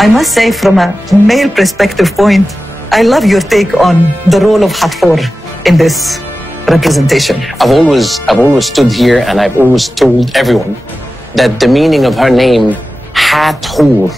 I must say, from a male perspective point, I love your take on the role of Hathor in this representation. I've always, I've always stood here and I've always told everyone that the meaning of her name, Hathor,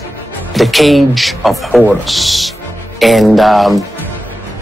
the cage of Horus. And um,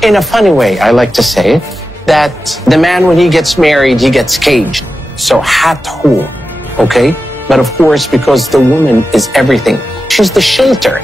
in a funny way, I like to say that the man, when he gets married, he gets caged. So Hathor, okay? But of course, because the woman is everything, she's the shelter,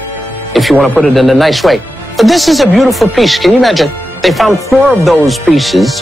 if you want to put it in a nice way. But this is a beautiful piece. Can you imagine? They found four of those pieces,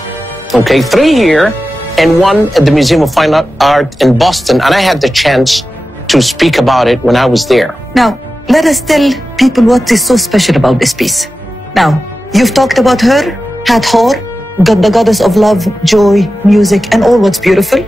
okay? Three here and one at the Museum of Fine Art in Boston. And I had the chance to speak about it when I was there. Now, let us tell people what is so special about this piece. Now, you've talked about her, Hathor, the goddess of love, joy, music, and all what's beautiful.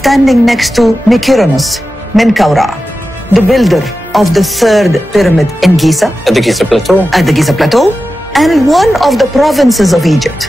Standing next to Mykerinos, Menkaure, the builder of the third pyramid in Giza, At the Giza Plateau. at the Giza Plateau, and one of the provinces of Egypt.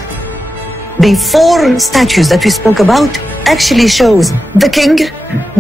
The four statues that we spoke about actually shows the king,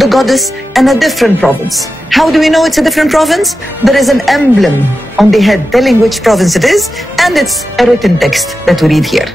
the goddess, and a different province. How do we know it's a different province? There is an emblem on the head telling which province it is, and it's a written text that we read here.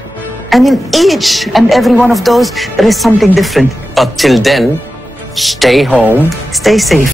And in each and every one of those, there is something different. But till then, stay home. Stay safe.